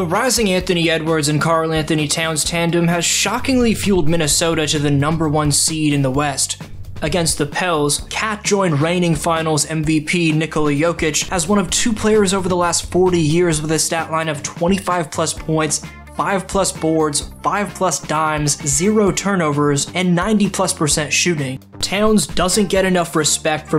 The rising Anthony Edwards and Karl Anthony Towns tandem has shockingly fueled Minnesota to the number one seed in the West. Against the Pels, KAT joined reigning finals MVP Nikola Jokic as one of two players over the last 40 years with a stat line of 25 plus points 5 plus boards, 5 plus dimes, 0 turnovers, and 90 plus percent shooting. Towns doesn't get enough respect for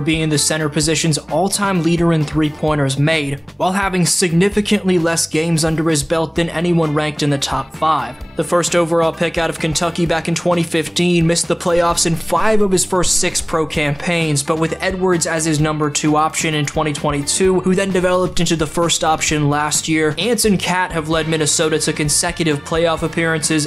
being the center position's all-time leader in three-pointers made, while having significantly less games under his belt than anyone ranked in the top 5. The first overall pick out of Kentucky back in 2015 missed the playoffs in 5 of his first 6 pro campaigns, but with Edwards as his number 2 option in 2022, who then developed into the first option last year, Ants and KAT have led Minnesota to consecutive playoff appearances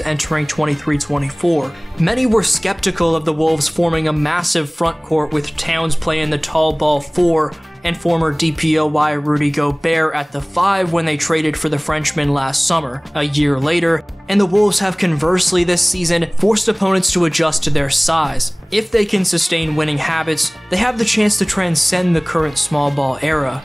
entering 23-24. Many were skeptical of the Wolves forming a massive front court with Towns playing the tall ball 4 and former DPOY Rudy Gobert at the 5 when they traded for the Frenchman last summer. A year later, and the Wolves have conversely this season forced opponents to adjust to their size. If they can sustain winning habits, they have the chance to transcend the current small ball era.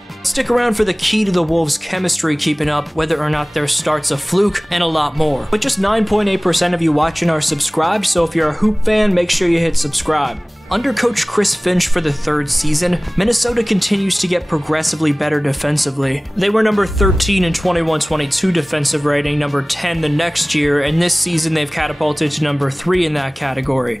Stick around for the key to the Wolves' chemistry keeping up, whether or not their start's a fluke, and a lot more. But just 9.8% of you watching are subscribed, so if you're a Hoop fan, make sure you hit subscribe. Under coach Chris Finch for the third season, Minnesota continues to get progressively better defensively. They were number 13 in 21-22 defensive rating, number 10 the next year, and this season they've catapulted to number 3 in that category.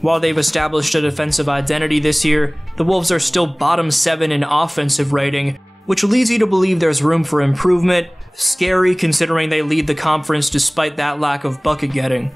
While they've established a defensive identity this year, the Wolves are still bottom 7 in offensive rating, which leads you to believe there's room for improvement. Scary considering they lead the conference despite that lack of bucket getting.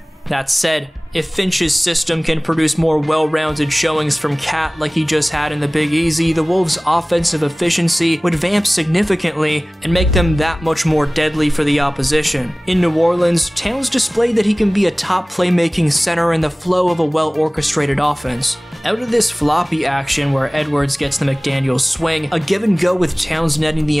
That said, if Finch's system can produce more well-rounded showings from KAT like he just had in the Big Easy, the Wolves' offensive efficiency would vamp significantly and make them that much more deadly for the opposition. In New Orleans, Towns displayed that he can be a top playmaking center in the flow of a well-orchestrated offense. Out of this floppy action where Edwards gets the McDaniels swing, a give and go with Towns netting the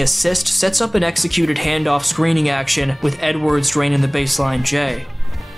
assist sets up an executed handoff screening action with Edwards draining the baseline J.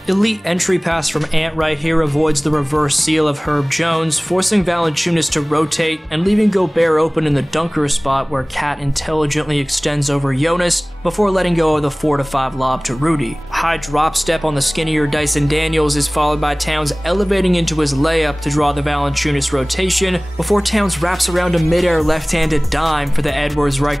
Elite entry pass from Ant right here avoids the reverse seal of Herb Jones, forcing Valanciunas to rotate and leaving Gobert open in the dunker spot where KAT intelligently extends over Jonas before letting go of the 4-5 lob to Rudy. High drop step on the skinnier Dyson Daniels is followed by Towns elevating into his layup to draw the Valanciunas rotation before Towns wraps around a midair left-handed dime for the Edwards right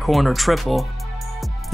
corner triple.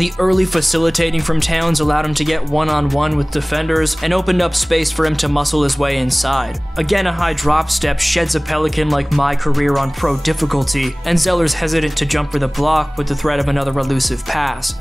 The early facilitating from Towns allowed him to get one-on-one with defenders and opened up space for him to muscle his way inside. Again, a high drop step sheds a Pelican like my career on pro difficulty, and Zeller's hesitant to jump for the block with the threat of another elusive pass.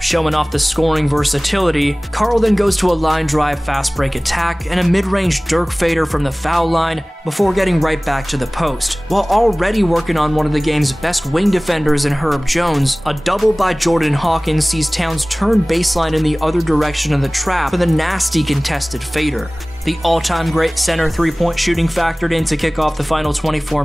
Showing off the scoring versatility, Karl then goes to a line drive fast break attack and a mid-range Dirk fader from the foul line before getting right back to the post. While already working on one of the game's best wing defenders in Herb Jones, a double by Jordan Hawkins sees Towns turn baseline in the other direction of the trap with a nasty contested fader. The all-time great center three-point shooting factored in to kick off the final 24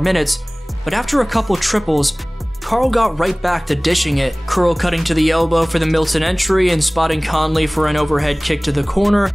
minutes, but after a couple triples, Karl got right back to dishing it, curl cutting to the elbow for the Milton entry and spotting Conley for an overhead kick to the corner,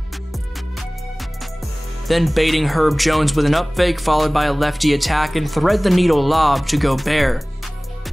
then baiting Herb Jones with an up fake followed by a lefty attack and thread the needle lob to Gobert.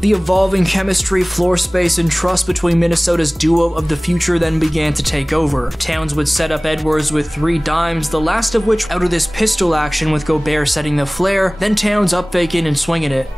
The evolving chemistry, floor space, and trust between Minnesota's duo of the future then began to take over. Towns would set up Edwards with three dimes, the last of which out of this pistol action with Gobert setting the flare, then Towns up faking and swinging it.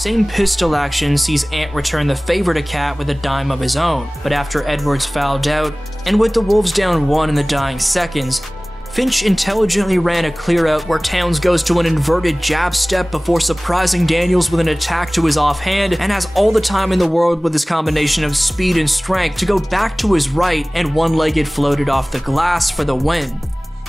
Same pistol action sees Ant return the favor to KAT with a dime of his own, but after Edwards fouled out, and with the Wolves down one in the dying seconds, Finch intelligently ran a clear out where Towns goes to an inverted jab step before surprising Daniels with an attack to his offhand and has all the time in the world with his combination of speed and strength to go back to his right and one-legged floated off the glass for the win.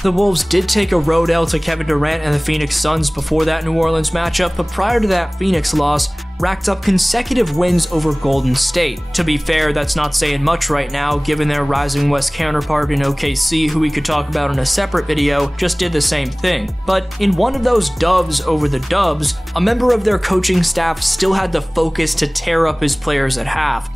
The Wolves did take a road L to Kevin Durant and the Phoenix Suns before that New Orleans matchup, but prior to that Phoenix loss, racked up consecutive wins over Golden State. To be fair, that's not saying much right now, given their rising West counterpart in OKC, who we could talk about in a separate video, just did the same thing. But in one of those doves over the dubs, a member of their coaching staff still had the focus to tear up his players at half,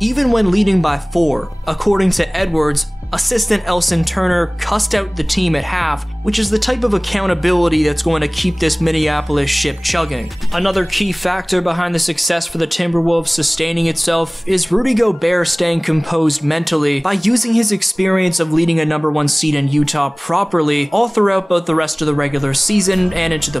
even when leading by four. According to Edwards, assistant Elston Turner cussed out the team at half, which is the type of accountability that's going to keep this Minneapolis ship chugging. Another key factor behind the success for the Timberwolves sustaining itself is Rudy Gobert staying composed mentally by using his experience of leading a number one seed in Utah properly all throughout both the rest of the regular season and into the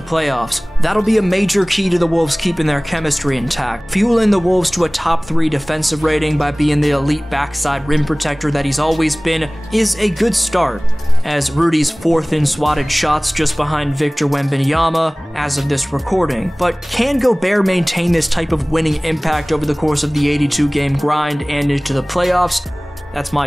playoffs. That'll be a major key to the Wolves keeping their chemistry intact, fueling the Wolves to a top three defensive rating by being the elite backside rim protector that he's always been is a good start as Rudy's fourth in swatted shots just behind Victor Wembanyama as of this recording. But can Gobert maintain this type of winning impact over the course of the 82 game grind and into the playoffs? That's my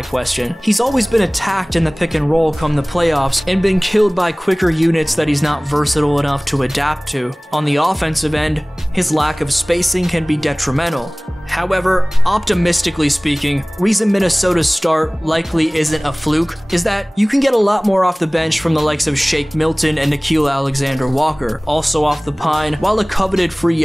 question. He's always been attacked in the pick and roll come the playoffs and been killed by quicker units that he's not versatile enough to adapt to. On the offensive end, his lack of spacing can be detrimental. However, optimistically speaking, reason Minnesota's start likely isn't a fluke is that you can get a lot more off the bench from the likes of Shake Milton and Nickeil Alexander Walker. Also off the pine, while a coveted free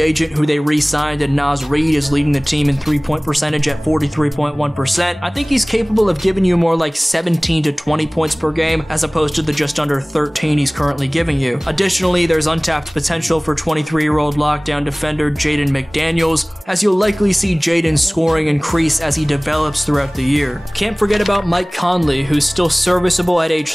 agent who they re-signed and Naz Reid is leading the team in three-point percentage at 43.1%, I think he's capable of giving you more like 17 to 20 points per game as opposed to the just under 13 he's currently giving you. Additionally, there's untapped potential for 23-year-old lockdown defender Jaden McDaniels, as you'll likely see Jaden's scoring increase as he develops throughout the year. Can't forget about Mike Conley, who's still serviceable at age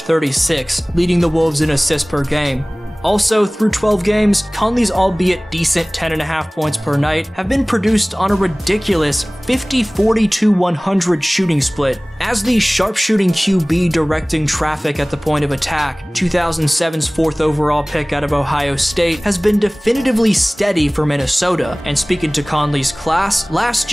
36, leading the Wolves in assists per game. Also, through 12 games, Conley's albeit decent 10.5 points per night have been produced on a ridiculous 50 42 100 shooting split. As the sharpshooting QB directing traffic at the point of attack, 2007's fourth overall pick out of Ohio State has been definitively steady for Minnesota. And speaking to Conley's class, last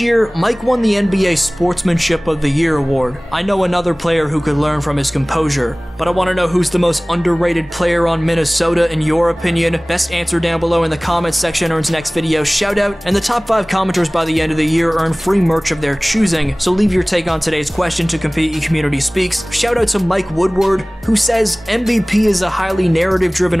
year, Mike won the NBA Sportsmanship of the Year award. I know another player who could learn from his composure, but I want to know who's the most underrated player on Minnesota in your opinion? Best answer down below in the comments section earns next video shout out, and the top 5 commenters by the end of the year earn free merch of their choosing, so leave your take on today's question to compete in Community Speaks. Shout out to Mike Woodward, who says MVP is a highly narrative driven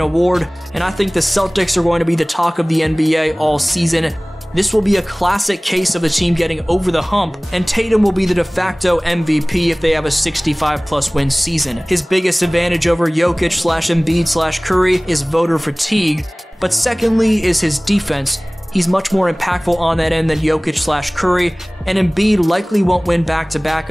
award, and I think the Celtics are going to be the talk of the NBA all season. This will be a classic case of the team getting over the hump, and Tatum will be the de facto MVP if they have a 65 plus win season. His biggest advantage over Jokic slash Embiid slash Curry is voter fatigue, but secondly is his defense. He's much more impactful on that end than Jokic slash Curry, and Embiid likely won't win back to back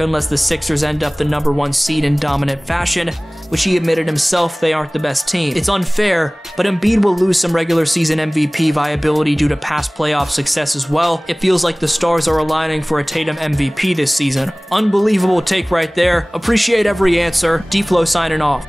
unless the Sixers end up the number one seed in dominant fashion, which he admitted himself they aren't the best team. It's unfair, but Embiid will lose some regular season MVP viability due to past playoff success as well. It feels like the stars are aligning for a Tatum MVP this season. Unbelievable take right there. Appreciate every answer. D-Flow signing off.